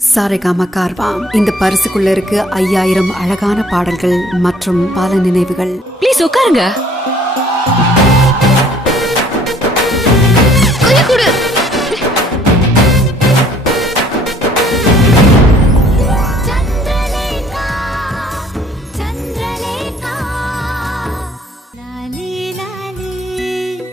சாரேகாம கார்வா இந்த பரிசுக்குள்ள இருக்கு ஐயாயிரம் அழகான பாடல்கள் மற்றும் பல நினைவுகள். ப்ளீஸ் உட்காருங்க.